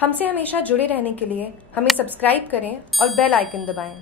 हमसे हमेशा जुड़े रहने के लिए हमें सब्सक्राइब करें और बेल आइकन दबाएँ।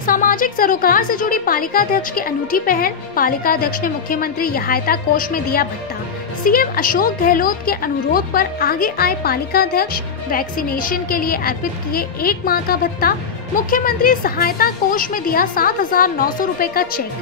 सामाजिक सरोकार से जुड़ी पालिका अध्यक्ष की अनूठी पहल। पालिका अध्यक्ष ने मुख्यमंत्री सहायता कोष में दिया भत्ता। सीएम अशोक गहलोत के अनुरोध पर आगे आए पालिका अध्यक्ष वैक्सीनेशन के लिए अर्पित किए एक माह का भत्ता। मुख्यमंत्री सहायता कोष में दिया सात हज़ार नौ सौ रूपए का चेक।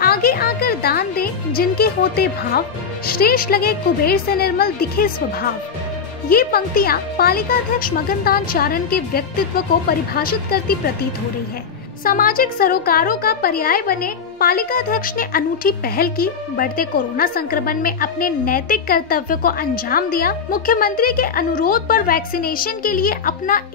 आगे आकर दान दे जिनके होते भाव। श्रेष्ठ लगे कुबेर से निर्मल दिखे स्वभाव। ये पंक्तियाँ पालिका अध्यक्ष मगन दान चारण के व्यक्तित्व को परिभाषित करती प्रतीत हो रही है। सामाजिक सरोकारों का पर्याय बने पालिका अध्यक्ष ने अनूठी पहल की, बढ़ते कोरोना संक्रमण में अपने नैतिक कर्तव्य को अंजाम दिया। मुख्यमंत्री के अनुरोध पर वैक्सीनेशन के लिए अपना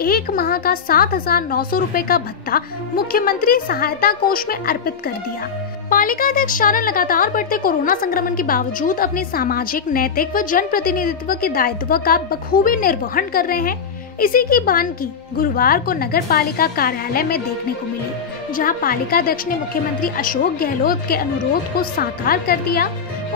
एक माह का सात हज़ार नौ सौ रूपए का भत्ता मुख्यमंत्री सहायता कोष में अर्पित कर दिया। पालिका अध्यक्ष चारण लगातार बढ़ते कोरोना संक्रमण के बावजूद अपने सामाजिक, नैतिक व जन प्रतिनिधित्व के दायित्व का बखूबी निर्वहन कर रहे हैं। इसी की बानगी गुरुवार को नगर पालिका कार्यालय में देखने को मिली, जहाँ पालिका अध्यक्ष ने मुख्यमंत्री अशोक गहलोत के अनुरोध को साकार कर दिया।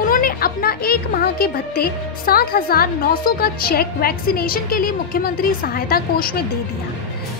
उन्होंने अपना एक माह के भत्ते सात हज़ार नौ सौ का चेक वैक्सीनेशन के लिए मुख्यमंत्री सहायता कोष में दे दिया।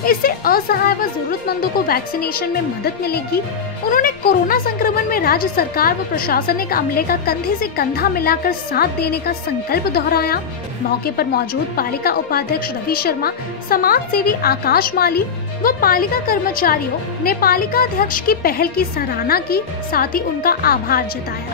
इससे असहाय व जरूरतमंदों को वैक्सीनेशन में मदद मिलेगी। उन्होंने कोरोना संक्रमण में राज्य सरकार व प्रशासनिक अमले का कंधे से कंधा मिलाकर साथ देने का संकल्प दोहराया। मौके पर मौजूद पालिका उपाध्यक्ष रवि शर्मा समाज सेवी आकाश माली व पालिका कर्मचारियों ने पालिका अध्यक्ष की पहल की सराहना की, साथ ही उनका आभार जताया।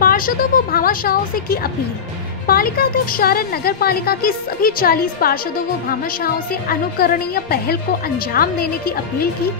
पार्षदों को भामाशाहों से की अपील पालिका अध्यक्ष शारण नगर पालिका के सभी 40 पार्षदों व भामाशाहों से अनुकरणीय पहल को अंजाम देने की अपील की।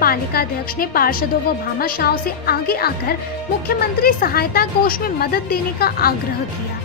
पालिका अध्यक्ष ने पार्षदों व भामाशाहों से आगे आकर मुख्यमंत्री सहायता कोष में मदद देने का आग्रह किया।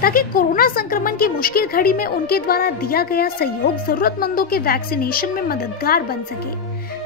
ताकि कोरोना संक्रमण की मुश्किल घड़ी में उनके द्वारा दिया गया सहयोग जरूरतमंदों के वैक्सीनेशन में मददगार बन सके।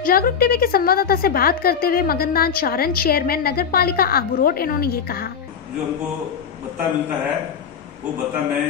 जागरूक टीवी के संवाददाता से बात करते हुए मगनदान चारण चेयरमैन नगर पालिका आबू रोड, इन्होंने ये कहा। जो हमको भत्ता मिलता है वो भत्ता मैं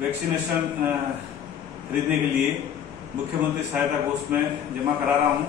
वैक्सीनेशन खरीदने के लिए मुख्यमंत्री सहायता कोष में जमा करा रहा हूँ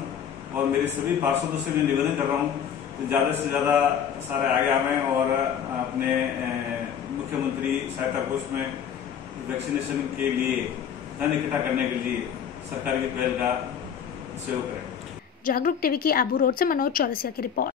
और मेरे सभी पार्षदों से मैं निवेदन कर रहा हूँ कि ज़्यादा से ज़्यादा सारे आगे आवे और अपने मुख्यमंत्री सहायता कोष में वैक्सीनेशन के लिए धन इकट्ठा करने के लिए सरकार की पहल का सहयोग करें। जागरूक टीवी की आबू रोड से मनोज चौरसिया की रिपोर्ट।